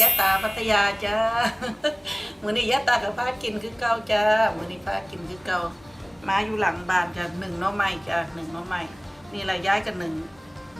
ยะตาพัทยาจ้ามือนี้ยะตากับพากินคือเก่าจ้ามือนี้พากินคือเก่ามาอยู่หลังบ้านจ้ะหนึ่งน้อไม้จ้าหนึ่งน้อไม้นี่ละย้ายกันหนึ่ง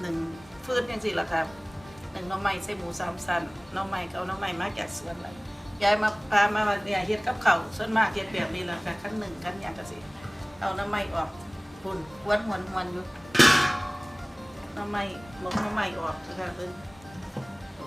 หนึ่งฟืนจังซี่ล่ะครับหนึ่งน้อไม้ใส่หมูสามสันน้อไม้ก็เอาน้อไม้มาจากสวนเลยย้ายมาพามาเนี่ยเฮ็ดกับเขาส่วนมากเฮ็ดแบบนี้แหละค่ะขั้นหนึ่งขั้นอย่างก็สิเอาน้อไม้ออกพุ่นหวนหวนหวนอยู่น้อไม้หมกน้อไม้ออกค่ะเพิ่น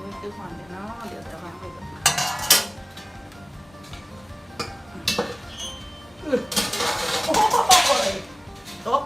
โอ้ยคือหวานเลยเนาะเดี๋ยวจะวางไว้ก่อนอื้อโอ้ยตก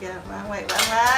จะวางไว้วางไว้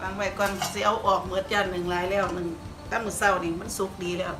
วางไว้ก่อนสิเอาออกเมื่อจานหนึ่งลายแล้วหนึ่งตั้งมือเศร้านี่มันสุกดีแล้ว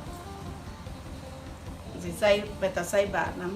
สิใส่ไปแต่ใส่บาทน้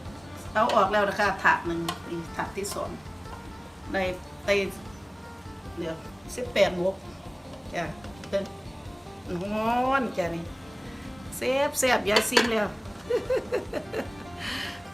ำเอาออกแล้วนะคะถาดหนึ่งนี่ถาดที่สองในไตเหลือสิบแปดมกจ้ะ พิ่นฮ้อนจ้ะนี่เซฟเซฟยายซิมแล้ว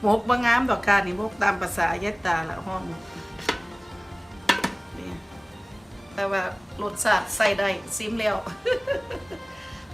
หมกบางงามดอกค่ะนี่หมกตามภาษายายตาละห้องนี่แต่ว่ารสชาติใส่ได้ซิมแล้ว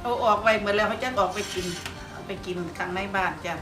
เอาออกไว้เหมือนแล้วเขาจะออกไปกินเอาไปกินข้างในบ้านจ้ะ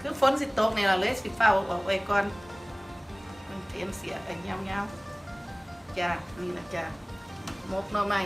คือฝนสิตกเนี่ยเราเลยสิเฝ้าออกไว้ก่อนมันเทียนเสียไอ้ยาวๆจ้ะนี่นะจ้ะมกหน่อไม้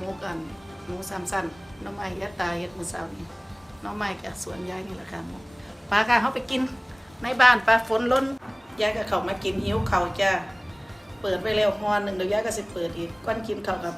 มูกันหมูสามสั้นน่องไม้ยะตาเฮ็ดมือเช้านี้น่องไม้จากสวนยายนี่แหละค่ะหมกปลาค่ะเขาไปกินในบ้านปลาฝนล้นยายก็เขามากินหิวเขาจ้าเปิดไว้แล้วฮอนหนึ่งเดี๋ยวยายก็สิเปิดอีกก้อนกินเขากับ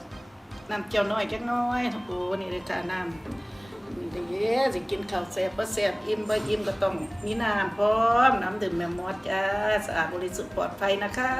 น้ำเจียวน้อยจักน้อยโอ้โหนี่เลยค่ะน้ำนี่เด้อสิกินข้าวแซ่บบ่แซ่บอิ่มบ่อิ่มก็ต้องมีน้ำพร้อมน้ำดื่มแม่มอดจ้าสะอาดบริสุทธิ์ปลอดภัยนะคะ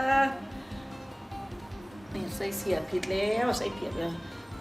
นี่ใส่เสียผิดแล้วใส่ผิดเลย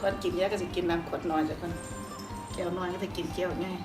ก่อนกินยาก็สิกินน้ำขวดน้อยจ้ะก่อนแก้วน้อยก็จะกินแก้วง่าย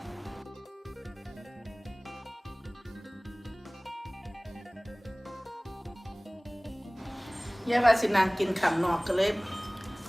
ยายว่าสินางกินขำนอกก็เลย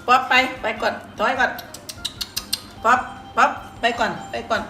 ป๊อปไปไปก่อนถอยก่อนป๊อปป๊อปไปก่อนไปก่อน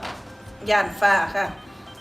ย่านฟ้าค่ะ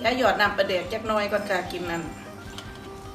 ยายหยอดน้ำประเดกจักน้อยก่อนค่ะกินนั่น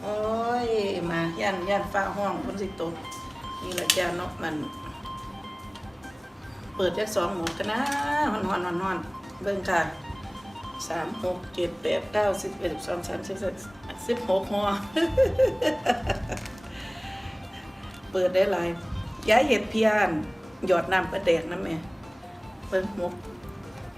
โอ้ยมาย่านย่านฟ้าห้องคนสิตกนี่แหละจ้านาะมัน เปิดแค่สองหมูกันนะฮอนฮอนฮอนฮอนเบิ่งค่ะสามหกเจ็ดแปดเก้าสิบเอ็ดสิบสองสามสิบสี่สิบหกหัวเปิดได้หลายย้ายเห็ดเพียน หยอดน้ำประแดกนะแม่เปิดหมก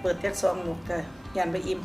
เปิดแค่สองหมกค่ะยันไปอิ่ม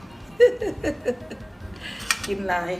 กินลาย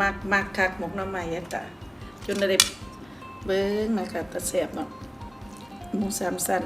มากมากคักหมกน้ำใหม่ยะจ้ะจนได้เบิ้งนะคะตะแสบเนาะ หมูสามสั้น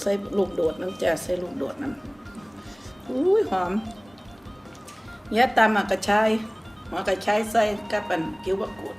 ใส่ลูกโดดน้ำจ้าใส่ลูกโดดน้ำอุ้ยหอมยะตำหมากกระชายหัวกระชายใส่กับอันกิ้วบะกูด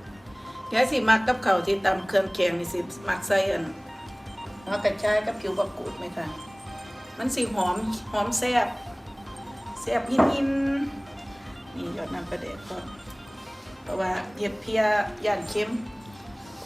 ยายสิมักกับเขาที่ตำเครื่องแกงนี่สิมักใส่อันหัวกระชายกับกิ้วบะกูดไหมคะมันสิหอมหอมแซ่บแซ่บยินยินๆนี่ยอดน้ำปลาแดกก่อนเพราะว่าเห็ดเพียย่านเค็ม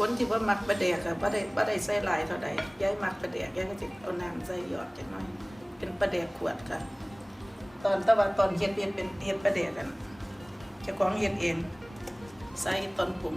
คนที่ว่ามักปลาแดกอะบ่ได้บ่ได้ใส่หลายเท่าใดย้ายมักปลาแดกย้ายก็จะเอาน้ำใส่หยอดจักหน่อย เป็นปลาแดกขวดค่ะ ตอนตะวันตอนเฮ็ดเฮ็ดเป็นเฮ็ดปลาแดกกันเจ้าของเฮ็ดเอง ใส่ตอนปรุง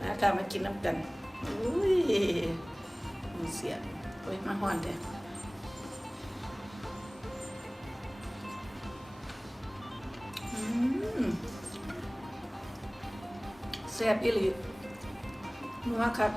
นะค่ะมากินน้ำกันอุ้ยมันเสียโอ้ยมาฮ้อนแท้อืมแซ่บอีหลี นัวครับ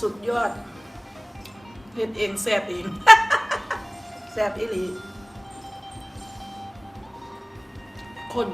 สุดยอดเฮ็ดเองแซ่บเองแซ่บอีหลีคน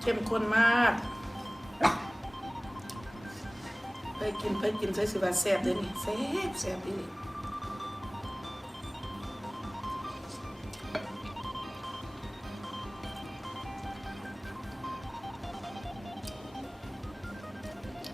เข้มข้นมากไปกินไปกินใส่สิว่าแซ่บเลยนี่แซ่บแซ่บอีหลี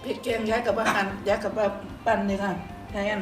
ริกแกงย้ายกับว่าหั่นย้ายกับว่าปั้นเลยค่ะแทน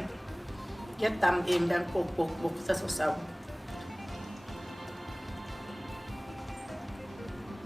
ยัดตำเองดังปุกปุกปุกสะสดสา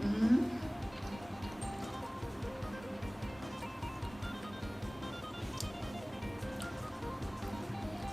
อืม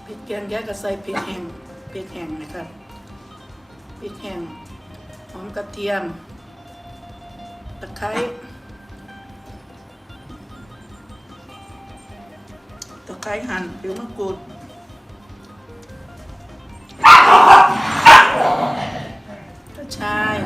พริกแกงย้ายกับใส่พริกแห้งพริกแห้งนะครับพริกแห้งหอมกระเทียมตะไคร้ ตะไคร้หั่นผิวมะกรูดกระชาย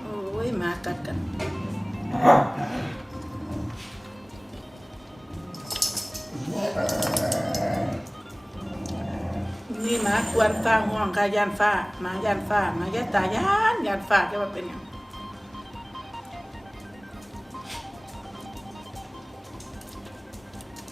โอ้ยหมากัดกันนี่หมากวนฟ้าห่วงกายานฟ้าหมายานฟ้าหมายาตายานยานฟ้าจะว่าเป็นยัง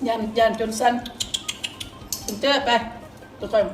ยานยานจนสั้นคุณเจ้ไปทุกคน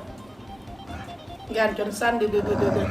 ยานจนสั้นดูดูดูดูดู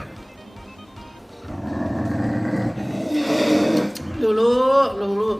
ดูลูกดูลูก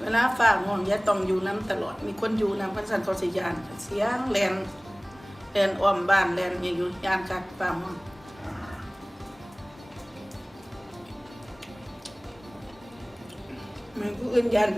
เวลาฟ้าห่วงยาต้องอยู่น้ำตลอด มีคนอยู่น้ำพันสันเขาสิยานเสียงแรงแลนอ้อมบ้านแลนอยังอยู่ยานกัดฟ้าห่วงมันผู้อื่นยัน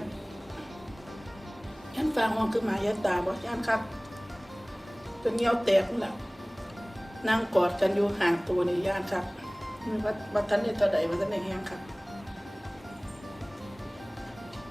ยันฟ้าห่วงคือหมายาตาบอกยันครับจนเงี้ยวแตกนั่นแหละนั่งกอดกันอยู่ห่างตัวในย่านครับมันวัดวัดทันนี่ตัวใดวัดทันนี่แห้งครับ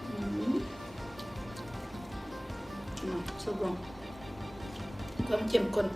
อืมอืมสุกลงความเข้มข้น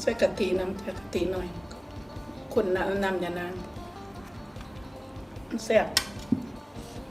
ใส่กะทิน้ำใส่กะทิหน่อยคนน้ำน้ำอย่านานแซ่บ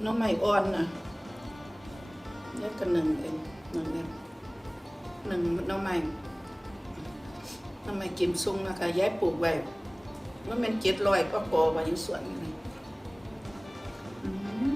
น้องใหม่อ่อนนะ เล็กกันหนึ่งเองหนึ่งเองหนึ่งน้องใหม่ทำไมกิมซุงนะคะย้ายปลูกไว้มันเป็นเจ็ดรอยก็ปอไว้อยู่สวนนี่อืม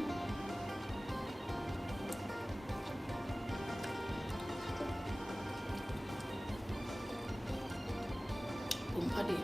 ผมพอดี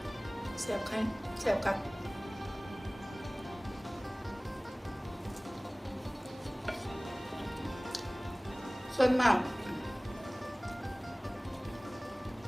แซ่บใครแซ่บกัน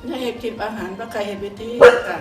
ถ้าอยากกินอาหารพระใครเห็นวิธีค่ะ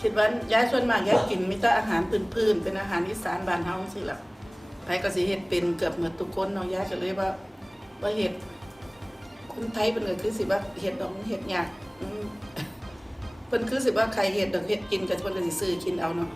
คิดว่าย้ายส่วนมากย้ายกินมิตรอาหารพื้นๆเป็นอาหารอีสานบ้านเฮาสิล่ะไผก็สิเฮ็ดเป็นเกือบเหมดทุกคนเนาะย้ายก็เลยว่าว่าเฮ็ดคนไทยเพิ่นก็คือสิว่าเฮ็ดดอกมันเฮ็ดยากเพิ่นคือสิว่าใครเฮ็ดดอกเฮ็ดกินก็เพิ่นก็สิซื้อกินเอาเนาะ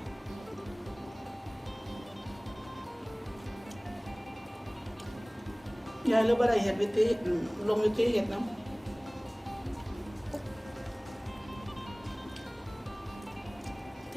ยายรู้บ่ได้เฮ็ดวิธีลงวิธีเฮ็ดเนาะ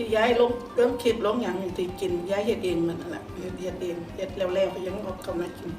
ที่ย้ายลงเริ่มคลิปลงอย่างที่กินย้ายเฮ็ดเองมันนั่นแหละเฮ็ดเฮ็ดเองเฮ็ดแล้วๆก็ยังเอาเข้ามากิน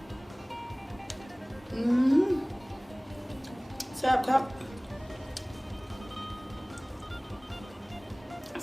อืมแซ่บครับ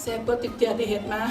แซ่บติดเตียที่เฮ็ดมา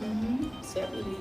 อืมแซ่บอีลี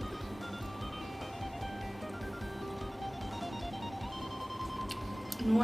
นัว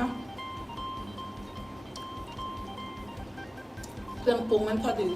เครื่องปรุงมันพอดี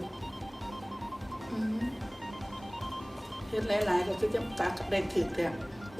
เฮ็ดหลายๆก็คือจะตักได้ถือแต่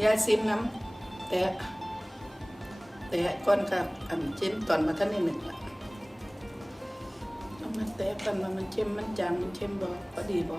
ยาซิมน้ำแต่แต่ก้อนกับอันจิ้มตอนมาท่านนี่หนึ่งละต้องมาแตะกันว่ามันเค็มมันจางมันเค็มบ่พอดีบ่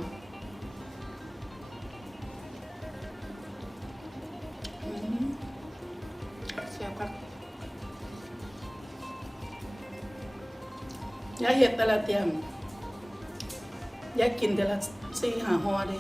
อืมแซ่บ ยาเห็ดแต่ละเตรียมยายกินแต่ละสี่หาหอดิ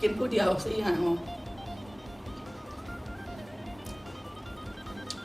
กินผู้เดียวสี่หาหอ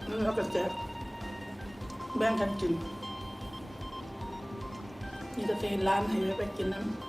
มันก็จะแบ่งกันกินนี่จะเป็นร้านให้ไปกินน้ำ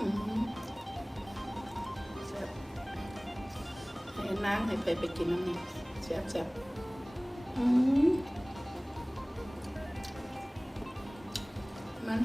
อืมแซ่บให้นางให้ไปไปกินน้ำนี่แซ่บแซ่บอืม มัน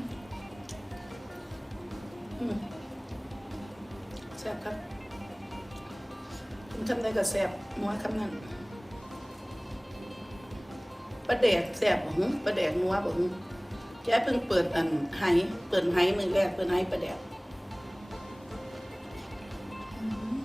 อืมแซ่บครับผมทำได้กับแซ่บมัวคำนั้นปลาแดกแซ่บบ่หึปลาแดกนัวบ่หึแกเพิ่งเปิดอันไห้เปิดไห้มือแรกเปิดไห้ปลาแดกอืม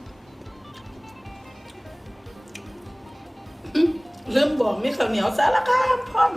อืมลืมบอกมีข้าวเหนียวสารคามพร้อม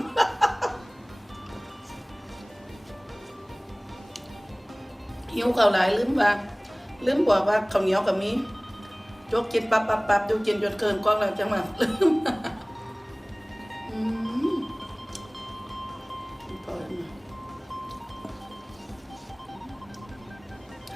หิวข้าวหลายลืมว่าลืมบอกว่าข้าวเหนียวกับมียกกินปับปับปับยกกินจนเกินกล้องแล้วจังหวะลืมอืมพออมา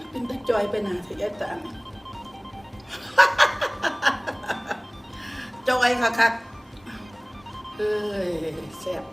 เป็นตะจอยไปหนาเสียตาเนี่ยจอยค่ะคักเอ้ยแซ่บ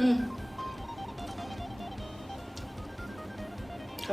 อืม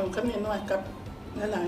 เขาก็มีน้อยกับนั่นแหละ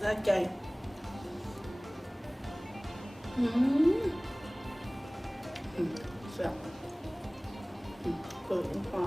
ได้ใจอืมอืมแซ่บเปิดพอ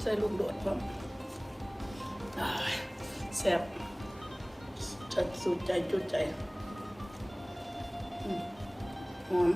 ใส่ลูกโดดพร้อมอ้ายแซ่บจัดสูดใจจุดใจหอม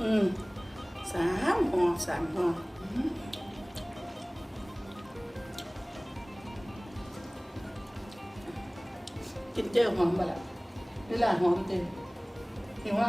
อืม สามห่อสามห่อมกินเจอหอมมาละเวลาหอมเต็มเห็นว่า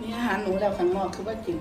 มีอาหารหนูแล้วข้างนอกคือว่ากิน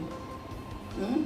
อืม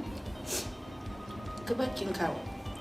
คือว่ากินข้าว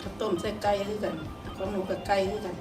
ข้าวต้มใส่ไก่คือกันของหนูกับไก่คือกัน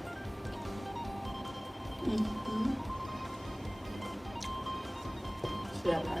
อืมอืมเสียบไป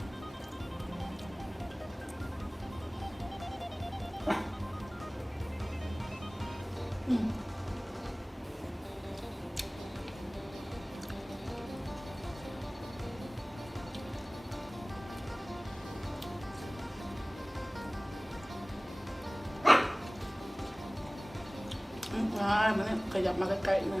อืมามันเนี่ยขยับมาใกล้ๆนะ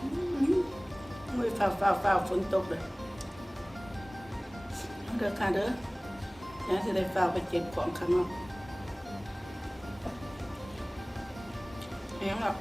อืมโอ้ยฟ้าฟ้าฟ้าฝนตกเลยเอาเด้อค่ะเด้อนะจะได้ฝ่าไปเก็บของข้างนอกเลี้ยงหรอก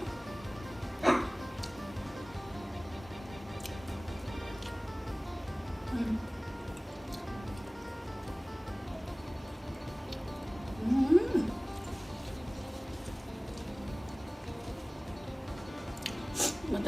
อืม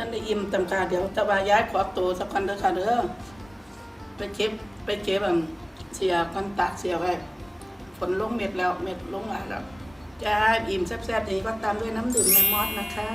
นท่านได้อิ่มตำกาเดี๋ยวตะวาย้ายขอตัวสักคนเด้อค่ะเด้อไปเก็บไปเก็บแบบเสียกันตากเสียไว้ฝนลงเม็ดแล้วเม็ดลงหลายแล้วจ้าอิ่มแซ่บๆอย่างนี้ก็ตามด้วยน้ำดื่มแมมมอสนะคะ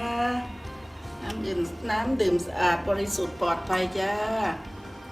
น้ำดื่มน้ำดื่มสะอาดบริสุทธิ์ปลอดภัยจ้า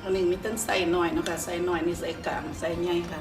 อันนี้มีตั้งใส่หน่อยนะคะใส่หน่อยนี่ใส่กลางใส่ใหญ่ค่ะ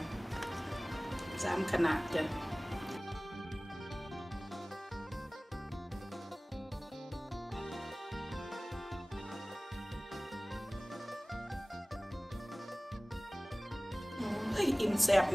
สามขนาดจ้ะ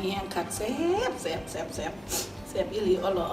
อิ่มแซ่บมีแห้งคักแซ่บแซ่บแซ่บแซ่บแซ่บอีหลีอ๋อเหรอ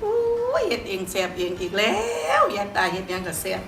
โอ้ยเฮ็ดเองแซ่บเองอีกแล้วยายตายเฮ็ดยังก็แซ่บ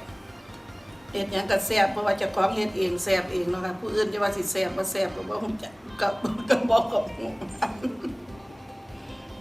เฮ็ดยังก็แซ่บเพราะว่าเจ้าของเฮ็ดเองแซ่บเองเนาะค่ะผู้อื่นจะว่าสิแซ่บบ่แซ่บก็บ่ฮู้จักก็ก็บ่ก็ฮู้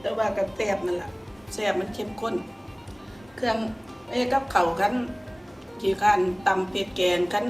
แต่ว่าก็แซ่บนั่นล่ะแซ่บมันเข้มข้น เครื่องเอ้กับข้าวคันกี่คันตำเป็ดแกงคัน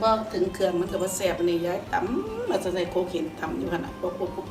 บ่ถึงเครื่องมันก็บ่แซ่บอันนี้ยายตำมาจะใส่โคกเห็นตำอยู่หั่นน่ะ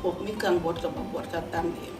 ปกๆๆมีเครื่องบดก็บ่บดก็ตำเอง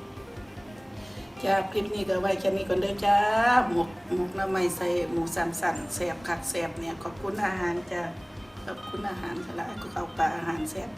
จ้าคลิปนี้ก็ไว้แค่นี้ก่อนเด้อจ้าหมกหมกน้ำไม่ใส่หมูสามสันแสบคักแสบเนี่ยขอบคุณอาหารจ้าขอบคุณอาหารสละก็เข้าปลาอาหารแสบ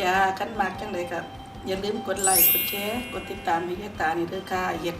จ้าขั้นมากจังเลยครับอย่าลืมกดไลค์กดแชร์กดติดตามให้ยายตานี่เด้อค่ะเฮ็ด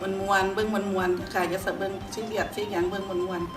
มันมวนเบิ่งมันมวนค่ะอย่าสะเบิ่งสิเรียดสิหยังเบิ่งมันมวนไป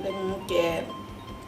เรื่องแก่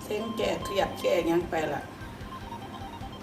เซ็งแก่เครียดแก่ยังไปล่ะ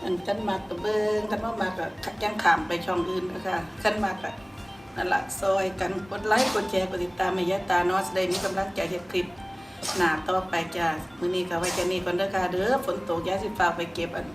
อันกันมากกับเบิงกันว่ามากกับยังขามไปช่องอื่นนะคะกันมากกับนั่นละซอยกันกดไลค์กดแชร์กดติดตามให้ยาตานอสได้มีกำลังใจเฮ็ดคลิปหนาต่อไปจ้ามื้อนี้ก็ไว้แค่นี้ก่อนเด้อค่ะเด้อฝนตกยาสิฝากไปเก็บอัน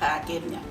หาเก็บเนี่ย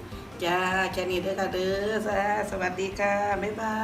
จ้าแค่นี้เด้อค่ะเด้อจ้าสวัสดีค่ะบ๊ายบา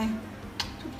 ย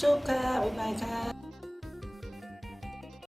จุ๊บๆค่ะบ๊ายบายค่ะ